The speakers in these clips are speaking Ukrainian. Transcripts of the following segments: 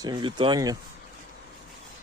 Всім вітання.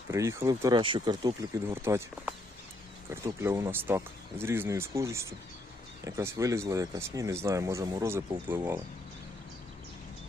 Приїхали в Таращу картоплю підгортати. Картопля у нас так, з різною схожістю. Якась вилізла, якась ні, не знаю, може морози повпливали.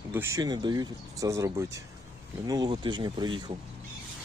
Дощі не дають це зробити. Минулого тижня приїхав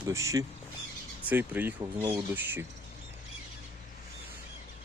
дощі, цей приїхав знову дощі.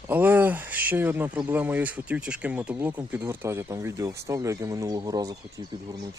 Але ще й одна проблема є, хотів тяжким мотоблоком підгортати, я там відео вставлю, як я минулого разу хотів підгорнути.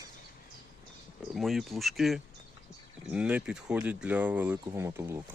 Мої плужки не підходять для великого мотоблока.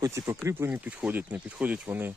Хоч і покріплені підходять, не підходять вони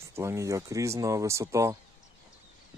в плані як різна висота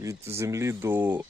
від землі до е,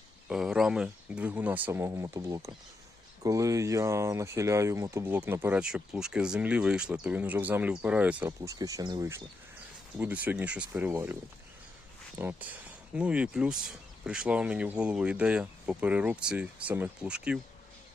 рами двигуна самого мотоблока. Коли я нахиляю мотоблок наперед, щоб плужки з землі вийшли, то він вже в землю впирається, а плужки ще не вийшли. Буду сьогодні щось переварювати. От. Ну і плюс прийшла мені в голову ідея по переробці самих плужків,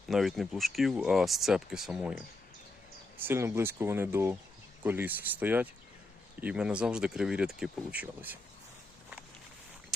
навіть не плужків, а сцепки самої. Сильно близько вони до коліс стоять, і в мене завжди криві рядки получалися.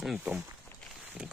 Ну, там,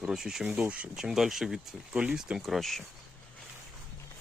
коротше, чим, довше, чим далі від коліс, тим краще.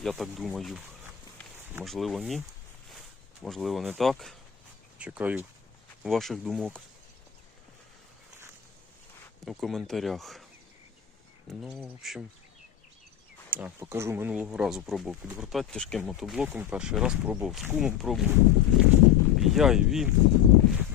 Я так думаю. Можливо, ні. Можливо, не так. Чекаю ваших думок у коментарях. Ну, в общем, а, покажу минулого разу пробував підгортати тяжким мотоблоком. Перший раз пробував з кумом пробував. І я, і він.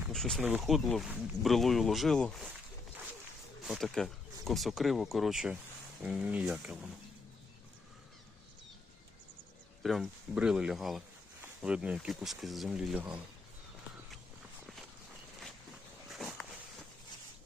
Ну, щось не виходило, брелою ложило. Отаке косо-криво, коротше, ніяке воно. Прям брили лягали. Видно, які куски з землі лягали.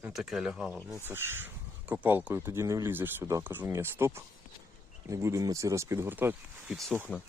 Ну таке лягало. Ну це ж копалкою тоді не влізеш сюди. Кажу, ні, стоп. Не будемо цей раз підгортати, підсохне.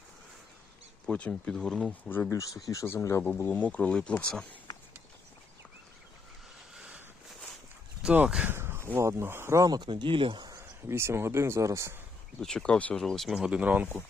Потім підгорну, вже більш сухіша земля, бо було мокро, липло все. Так, ладно, ранок, неділя, 8 годин зараз. Дочекався вже 8 годин ранку,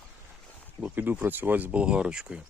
бо піду працювати з болгарочкою.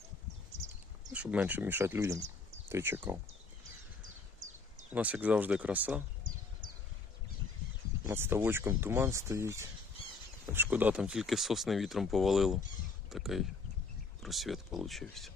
Щоб менше мішати людям, й чекав. У нас, як завжди, краса. Над ставочком туман стоїть. Шкода, там тільки сосни вітром повалило. Такий просвіт получився.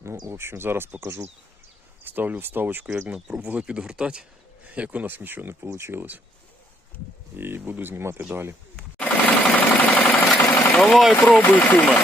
Ну, в общем, зараз покажу. Ставлю вставочку, як ми пробували підгортати, як у нас нічого не вийшло. І буду знімати далі. Давай, пробуй, куме.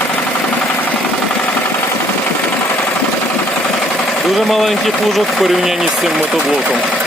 Дуже маленький плужок в порівнянні з цим мотоблоком.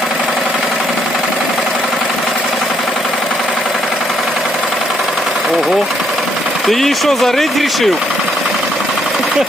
Ого. Ти її що, зарить рішив?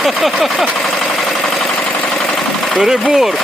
Перебор.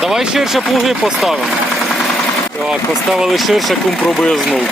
Давай ширше плуги поставимо. Так, поставили ширше, кум пробує знов.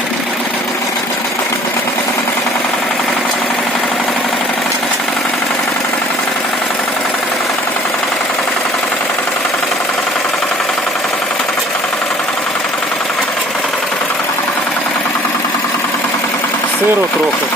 Сиро трохи.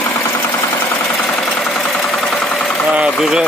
А, дуже.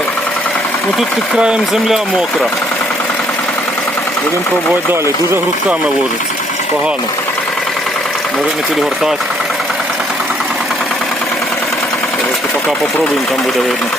Ну тут під краєм земля мокра. Будемо пробувати далі. Дуже грудками ложиться. Погано. Може не підгортати. Поки попробуємо, там буде видно.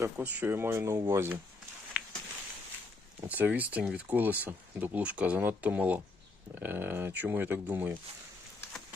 Так, ось що я маю на увазі. Ця відстань від колеса до плужка занадто мала. Е, чому я так думаю?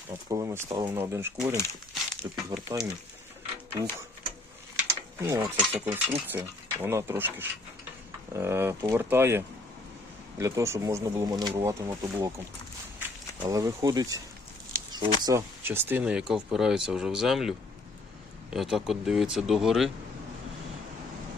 От коли ми ставимо на один шкворінг при підгортанні, плуг, ну оця вся конструкція, вона трошки ж е, повертає для того, щоб можна було маневрувати мотоблоком. Але виходить, що оця частина, яка впирається вже в землю, і отак от дивиться догори,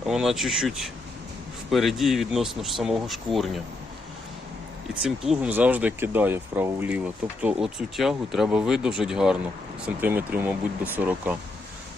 вона чуть-чуть впереді відносно ж самого шкворня. І цим плугом завжди кидає вправо-вліво. Тобто оцю тягу треба видовжити гарно, сантиметрів, мабуть, до 40,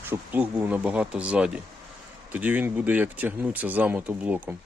щоб плуг був набагато ззаді. Тоді він буде як тягнутися за мотоблоком.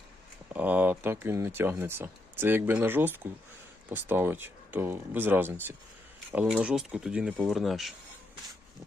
А так він не тягнеться. Це якби на жорстку поставити, то без разниці. Але на жорстку тоді не повернеш.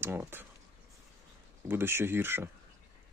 От. Буде ще гірше.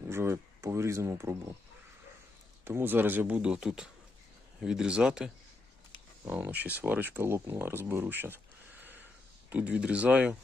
Вже по різному пробував. Тому зараз я буду тут відрізати. А воно ще сварочка лопнула, розберу зараз. Тут відрізаю.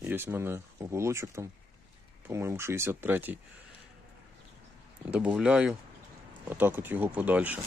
Є в мене уголочок там, по-моєму, 63-й. Добавляю. Отак от його подальше.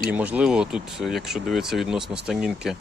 І можливо, тут, якщо дивитися відносно станінки,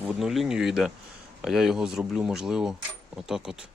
в одну лінію йде, а я його зроблю, можливо, отак от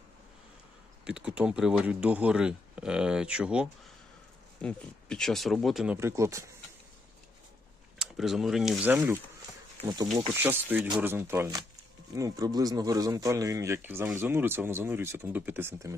під кутом приварю догори. Е, чого? Ну, під час роботи, наприклад, при зануренні в землю мотоблок от час стоїть горизонтально. Ну, приблизно горизонтально він, як в землю зануриться, воно занурюється там до 5 см.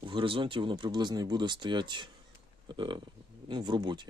В горизонті воно приблизно і буде стояти е, ну, в роботі.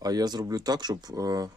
А я зроблю так, щоб е,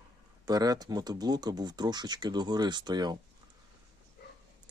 перед мотоблока був трошечки догори стояв.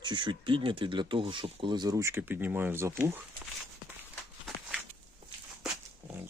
Чуть-чуть піднятий для того, щоб коли за ручки піднімаєш за плуг. От,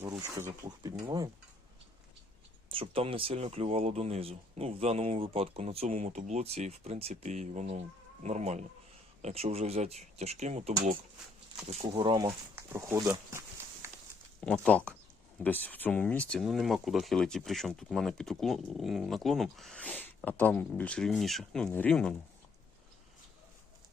За ручки за плуг піднімаю. Щоб там не сильно клювало донизу. Ну, в даному випадку на цьому мотоблоці, в принципі, воно нормально. Якщо вже взяти тяжкий мотоблок, якого рама проходить отак, десь в цьому місці, ну нема куди хилити. Причому тут в мене під ну, наклоном, а там більш рівніше. Ну, не рівно. Ну.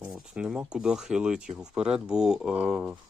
От, нема куди хилити його вперед, бо е,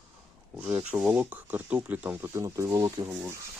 вже якщо волок картоплі, там, то ти на той волок його ложиш.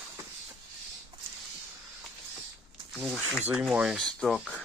Ну, в общем, займаюсь так.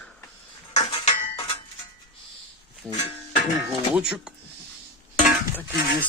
Уголочок такий є.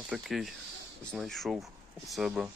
Отакий знайшов у себе.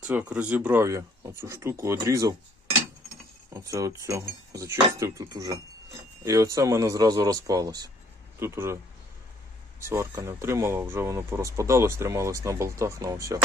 Так, розібрав я оцю штуку, одрізав. Оце от цього. Зачистив тут уже. І оце в мене зразу розпалось. Тут уже сварка не втримала, вже воно порозпадалось, трималось на болтах, на осях.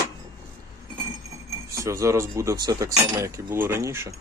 Все, зараз буде все так само, як і було раніше.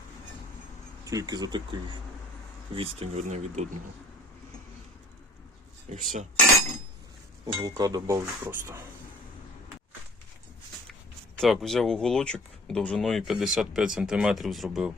Тільки за такою відстаню одне від одного. І все. Уголка добавлю просто. Так, взяв уголочок довжиною 55 см зробив.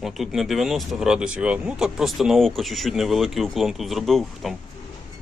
Отут не 90 градусів, а ну так просто на око чуть-чуть невеликий уклон тут зробив, там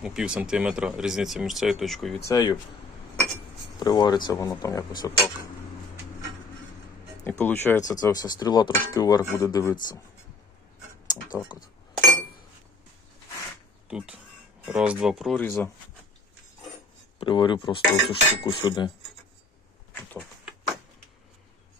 у пів сантиметра різниця між цією точкою і цією. Привариться воно там якось отак. І виходить, ця вся стріла трошки вверх буде дивитися. Отак от. Тут раз-два проріза. Приварю просто цю штуку сюди. Отак.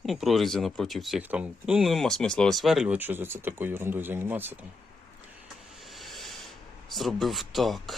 Ну, прорізи напроти цих там. Ну, нема смисла висверлювати, що за це такою ерундою займатися там. Зробив так.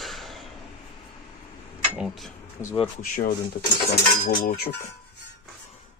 От. Зверху ще один такий самий голочок.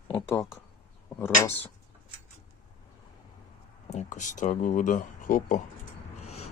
Отак. Раз. Якось так буде. Хопа.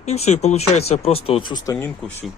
І все, і виходить просто оцю станінку всю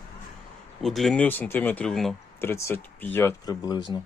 удлінив сантиметрів на 35 приблизно.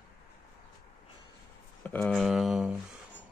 Е,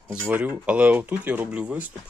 зварю. Але отут я роблю виступ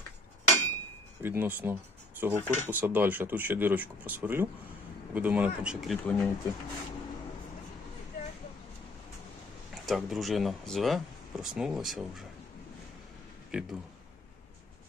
відносно цього корпуса далі. Тут ще дирочку просверлю. Буде в мене там ще кріплення йти. Так, дружина зве, проснулася вже. Піду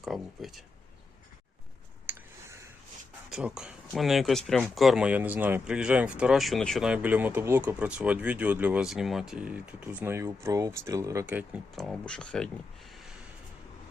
каву пити. Так, у мене якась прям карма, я не знаю. Приїжджаємо в Таращу, починаю біля мотоблока працювати, відео для вас знімати. І тут узнаю про обстріли ракетні там, або шахедні.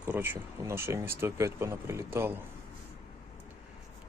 Коротше, в наше місто опять понаприлітало.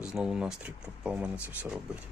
Знову настрій пропав мене це все робити.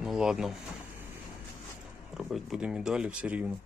Ну ладно. Робити будемо і далі все рівно.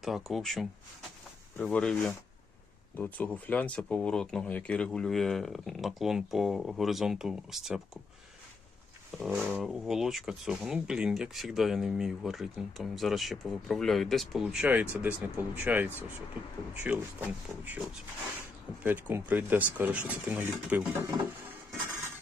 Так, в общем, приварив я до цього флянця поворотного, який регулює наклон по горизонту сцепку. уголочка цього. Ну, блін, як завжди я не вмію варити. Ну, там зараз ще повиправляю. Десь виходить, десь не виходить. Все, тут вийшло, там не вийшло. Опять кум прийде, скаже, що це ти наліпив.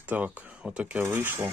Так, отаке вийшло.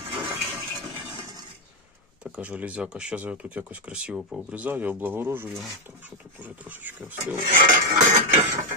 Така железяка. Зараз я тут якось красиво пообрізаю, облагорожую. Так що тут уже трошечки остило.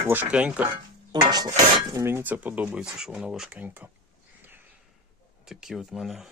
Важкенька вийшла. І мені це подобається, що вона важкенька. Такі от мене,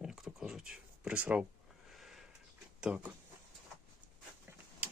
як то кажуть, присрав. Так.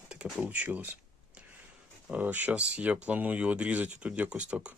Таке вийшло. Зараз я планую відрізати тут якось так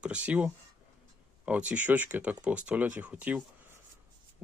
красиво. А оці щочки я так пооставляти хотів.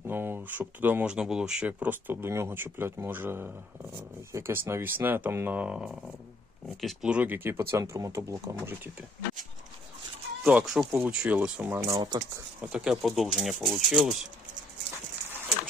Ну, щоб туди можна було ще просто до нього чіпляти, може, е, якесь навісне, там на якийсь плужок, який по центру мотоблока може йти. Так, що вийшло у мене? Отак, отаке подовження вийшло.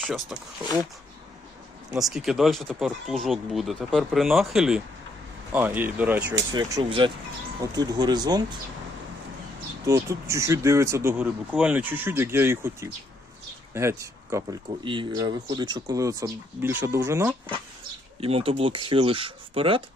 Зараз так, оп. Наскільки далі тепер плужок буде? Тепер при нахилі. А, і до речі, ось якщо взяти отут горизонт, то тут чуть-чуть дивиться догори. Буквально чуть-чуть, як я і хотів. Геть капельку. І е, виходить, що коли оця більша довжина, і мотоблок хилиш вперед,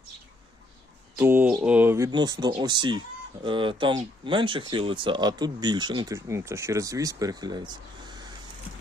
то е, відносно осі е, там менше хилиться, а тут більше. Ну, ну, це через вісь перехиляється.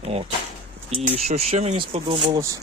От. І що ще мені сподобалось?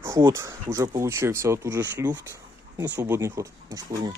Ход вже получився, отут же ж люфт. Ну, свободний ход на шкурні.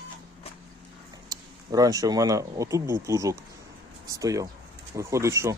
Раніше в мене отут був плужок, стояв. Виходить, що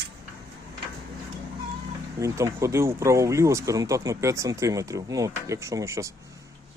він там ходив вправо-вліво, скажімо так, на 5 см. Ну, от якщо ми зараз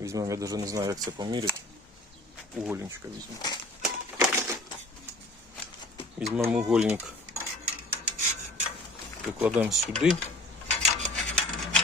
візьмемо, я навіть не знаю, як це поміряти. Угольничка візьмемо. Візьмемо угольник, прикладемо сюди.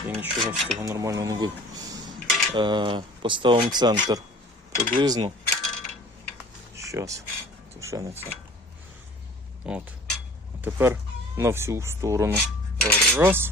І нічого з цього нормально не буде. Е, поставимо центр приблизно. Щас, це не це. От. А тепер на всю сторону. Раз.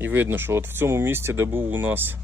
І видно, що от в цьому місці, де був у нас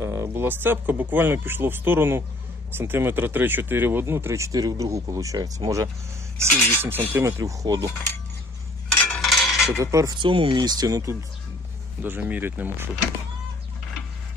е, була сцепка, буквально пішло в сторону сантиметра 3-4 в одну, 3-4 в другу, виходить. Може 7-8 сантиметрів ходу. То тепер в цьому місці, ну тут навіть міряти не можу.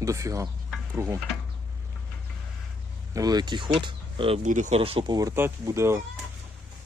Дофіга кругом. Великий ход, е, буде хорошо повертати, буде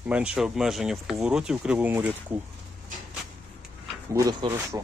менше обмеження в повороті в кривому рядку. Буде хорошо.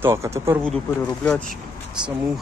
Так, а тепер буду переробляти саму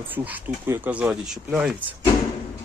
оцю штуку, яка ззаді чіпляється.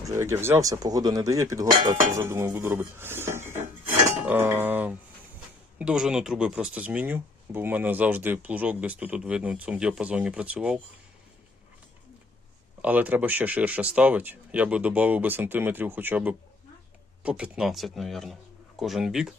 Вже як я взявся, погода не дає підгортати, вже думаю, буду робити. А, довжину труби просто зміню, бо в мене завжди плужок десь тут от видно в цьому діапазоні працював. Але треба ще ширше ставити. Я би додав би сантиметрів хоча б по 15, мабуть. Кожен бік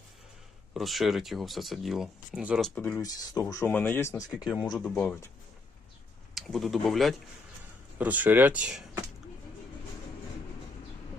розширить його все це діло. Ну, зараз подивлюсь з того, що в мене є, наскільки я можу додати. Буду додати, розширяти.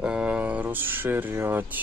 Е, розширяти.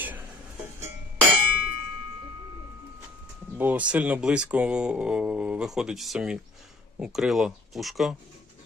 Бо сильно близько о, виходить самі ну, крила плужка.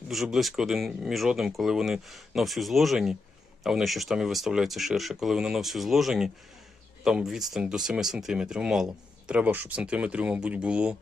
Дуже близько один між одним, коли вони на всю зложені, а вони ще ж там і виставляються ширше. Коли вони на всю зложені, там відстань до 7 см мало. Треба, щоб сантиметрів, мабуть, було,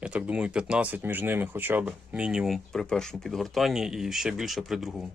я так думаю, 15 між ними хоча б мінімум при першому підгортанні і ще більше при другому.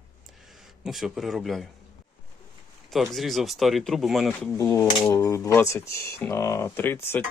Ну все, переробляю. Так, зрізав старі труби. У мене тут було 20 на 30.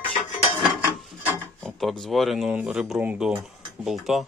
Отак, зварено ребром до болта.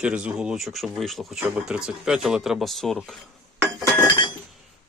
Через уголочок, щоб вийшло хоча б 35, але треба 40.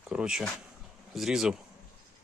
Коротше, зрізав,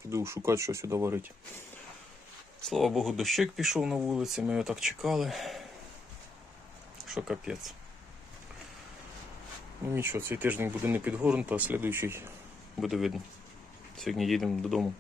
піду шукати, що сюди варити. Слава Богу, дощик пішов на вулиці, ми його так чекали. Що капець. Ну нічого, цей тиждень буде не підгорнуто, а слідуючий буде видно. Сьогодні їдемо додому.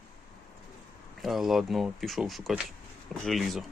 А, ладно, пішов шукати желізо.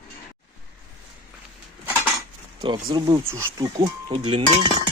Так, зробив цю штуку удлінив.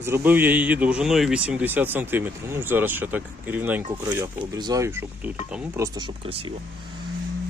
Зробив я її довжиною 80 см. Ну, зараз ще так рівненько края пообрізаю, щоб тут і там, ну просто щоб красиво.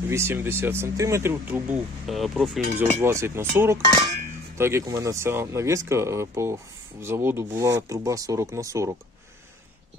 80 см, трубу е, профільну взяв 20 на 40 Так як у мене ця навіска е, по заводу була труба 40 на 40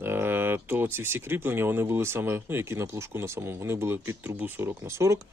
е, то ці всі кріплення вони були саме, ну які на плужку на самому, вони були під трубу 40 на 40.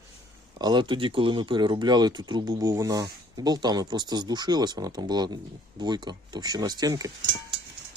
Але тоді, коли ми переробляли ту трубу, бо вона болтами просто здушилась, вона там була двойка товщина стінки.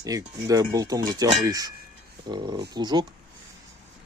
І де болтом затягуєш е, плужок,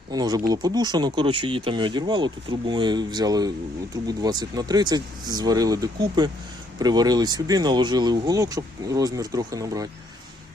воно вже було подушено. Коротше, її там і одірвало. Ту трубу ми взяли трубу 20 на 30, зварили докупи, приварили сюди, наложили уголок, щоб розмір трохи набрати.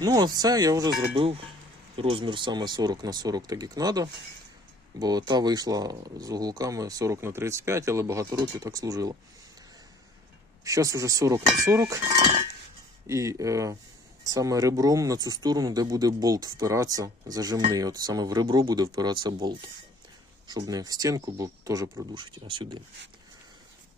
Ну, а це я вже зробив розмір саме 40 на 40, так як треба. Бо та вийшла з уголками 40 на 35, але багато років так служила. Зараз вже 40 на 40. І е, саме ребром на цю сторону, де буде болт впиратися, зажимний. От саме в ребро буде впиратися болт. Щоб не в стінку, бо теж продушить, а сюди.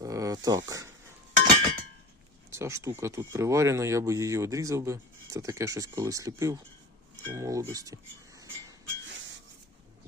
Е, так. Ця штука тут приварена, я би її одрізав би. Це таке щось колись ліпив у молодості.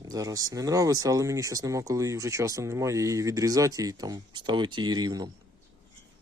Зараз не нравиться, але мені зараз нема, коли вже часу немає, її відрізати і там ставити її рівно.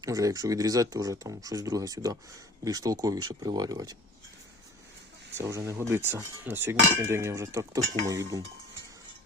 Вже якщо відрізати, то вже там щось друге сюди більш толковіше приварювати. Це вже не годиться. На сьогоднішній день я вже так таку мою думку.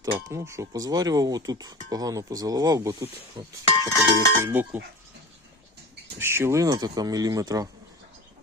Так, ну що, позварював, тут погано позаливав, бо тут, от, що подивитися збоку, щілина така міліметра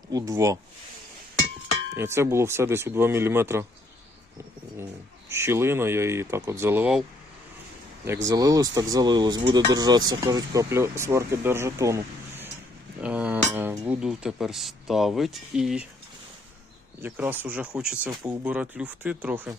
у 2. І це було все десь у 2 мм щілина, я її так от заливав. Як залилось, так залилось. Буде держатися, кажуть, капля сварки держатону. Е, буду тепер ставити і якраз вже хочеться поубирати люфти трохи.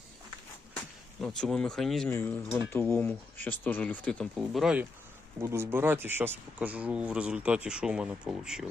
На цьому механізмі гвинтовому. Зараз теж люфти там поубираю. Буду збирати і зараз покажу в результаті, що в мене вийшло.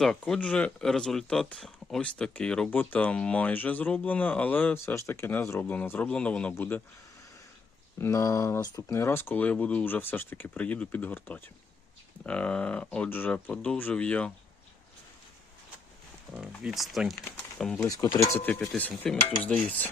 Так, отже, результат ось такий. Робота майже зроблена, але все ж таки не зроблена. Зроблена вона буде на наступний раз, коли я буду вже все ж таки приїду підгортати. Е, отже, подовжив я е, відстань там близько 35 см, здається.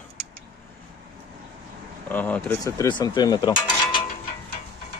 Ага, 33 см.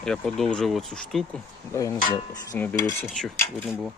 Я подовжив оцю штуку. Да, я не знаю, щось не дивився, чи видно було.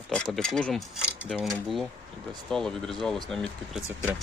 Отак одекложим, де воно було, де стало, відрізалось на мітки 33.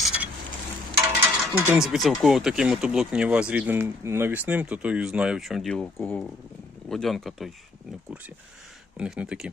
Ну, в принципі, це в кого такий мотоблок Ніва з рідним навісним, то той знає, в чому діло. У кого водянка, той не в курсі. У них не такі.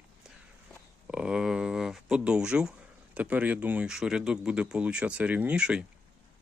Е, подовжив. Тепер я думаю, що рядок буде получатися рівніший,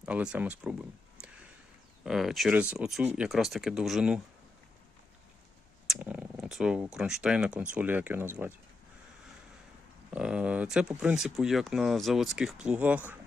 але це ми спробуємо. Е, через оцю якраз таки довжину е, оцього кронштейна, консолі, як його назвати. Е, Це по принципу, як на заводських плугах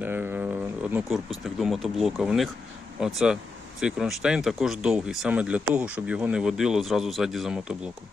е, однокорпусних до мотоблока. У них оце, цей кронштейн також довгий, саме для того, щоб його не водило зразу ззаді за мотоблоком.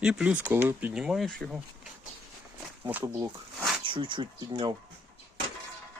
І плюс, коли піднімаєш його, мотоблок чуть-чуть підняв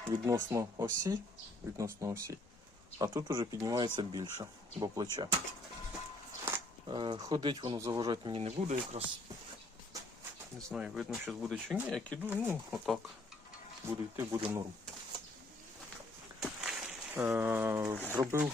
відносно осі, відносно осі, а тут уже піднімається більше до плеча. Е, Ходить воно заважати мені не буде якраз. Не знаю, видно, що буде чи ні. Як іду, ну отак. Буду йти, буде норм. Е, зробив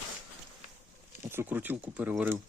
оцю крутілку переварив.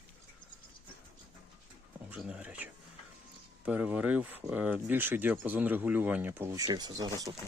Вже не гаряче. Переварив. Е, більший діапазон регулювання получився. Зараз от,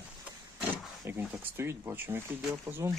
як він так стоїть, бачимо який діапазон.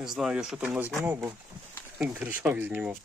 Не знаю, я що там назнімав, бо держав знімав.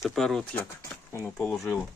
Тепер от як воно положило.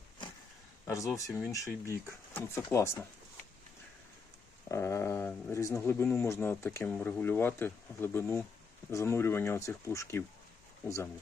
Аж зовсім в інший бік. Ну це класно. Е, різноглибину можна таким регулювати, глибину занурювання оцих плужків у землю.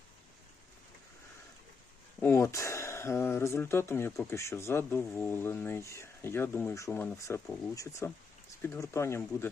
От. е, Результатом я поки що задоволений. Я думаю, що в мене все вийде. З підгортанням буде.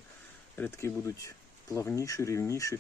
Рядки будуть плавніші, рівніші.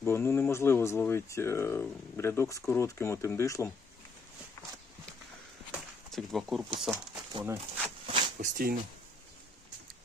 Бо ну, неможливо зловити е, рядок з коротким отим дишлом. Цих два корпуса вони постійно.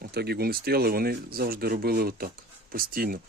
Отак як вони стояли, вони завжди робили отак. Постійно.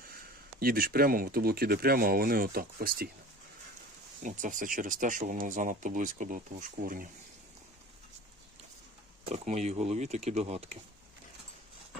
Їдеш прямо, мотоблок іде прямо, а вони отак, постійно. Ну, це все через те, що воно занадто близько до того шкворня. Так, в моїй голові такі догадки.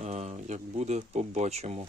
Е, як буде, побачимо.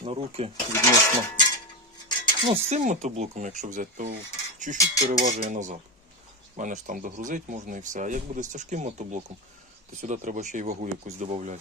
На руки відносно. Ну, з цим мотоблоком, якщо взяти, то чуть-чуть переважує назад. У мене ж там догрузити можна і все. А як буде з тяжким мотоблоком, то сюди треба ще й вагу якусь додати.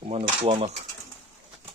У мене в планах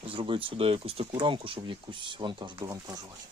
зробити сюди якусь таку рамку, щоб якусь вантаж довантажувати.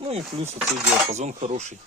Ну і плюс оцей діапазон хороший.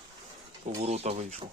Поворота вийшов.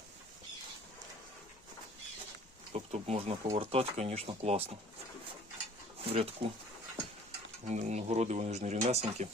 Тобто можна повертати, звісно, класно. В рядку. Городи вони ж не рівнесенькі.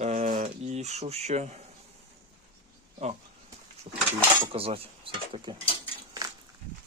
Е, і що ще? А, що хотів показати все ж таки.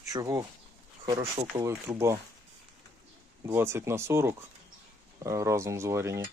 Чого хорошо, коли труба 20 на 40 е, разом зварені,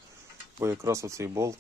бо якраз оцей болт,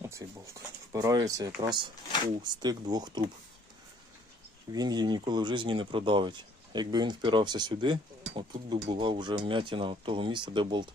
оцей болт впирається якраз у стик двох труб. Він її ніколи в житті не продавить. Якби він впирався сюди, отут би була вже вмятина от того місця, де болт.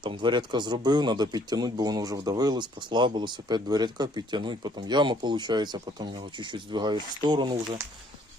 Там два зробив, треба підтягнути, бо воно вже вдавилось, послабилося. Опять два рядка підтягнути, потім яма виходить, потім його чуть-чуть здвигаєш в сторону вже.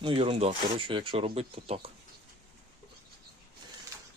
Ну, ерунда. Коротше, якщо робити, то так.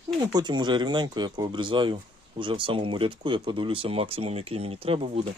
Ну потім уже рівненько я пообрізаю. Уже в самому рядку я подивлюся максимум, який мені треба буде.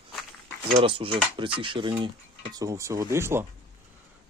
Зараз уже при цій ширині цього всього дійшла.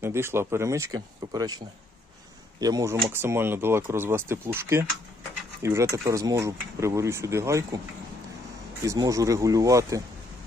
Не дійшла, а перемички поперечні. Я можу максимально далеко розвести плужки. І вже тепер зможу приварю сюди гайку і зможу регулювати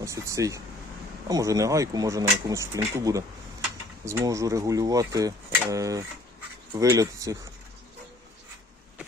ось цей, а може не гайку, може на якомусь шплінту буде. Зможу регулювати е, виліт цих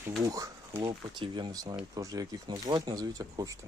вух, лопатів, я не знаю теж, як їх назвати, назвіть як хочете.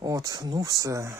От, ну все.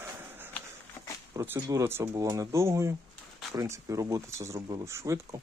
Процедура ця була недовгою. В принципі, робота це зробилось швидко.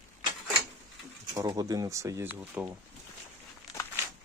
Пару годин все є готово.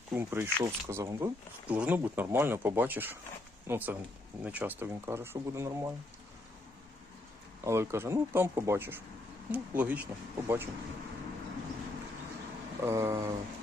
Кум прийшов, сказав, ну, должно бути нормально, побачиш. Ну, це не часто він каже, що буде нормально. Але каже, ну там побачиш. Ну, логічно, побачимо. Е,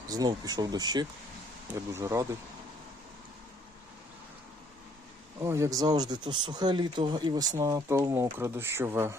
знов пішов дощик. Я дуже радий. О, як завжди, то сухе літо і весна, то мокре дощове.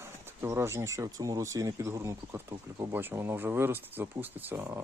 Враження, що я в цьому році і не підгорну ту картоплю. Побачимо, вона вже виросте, запуститься, а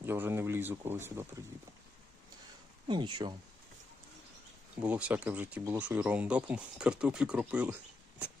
я вже не влізу, коли сюди приїду. Ну нічого. Було всяке в житті, було, що і раундапом картоплю кропили,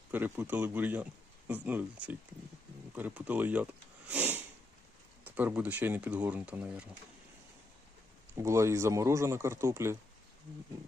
перепутали бур'ян. Ну, цей, перепутали яд. Тепер буде ще й не підгорнута, мабуть. Була і заморожена картопля,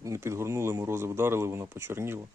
не підгорнули, морози вдарили, вона почорніла.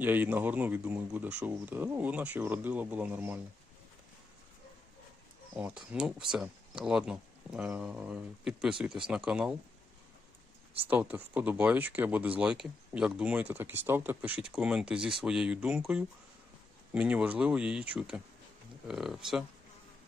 Я її нагорнув і думаю, буде, що буде. Ну, вона ще вродила, була нормальна. От, ну все. Ладно. Е, Підписуйтесь на канал. Ставте вподобаєчки або дизлайки. Як думаєте, так і ставте. Пишіть коменти зі своєю думкою. Мені важливо її чути. Е, Все.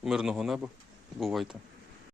Мирного неба. Бувайте.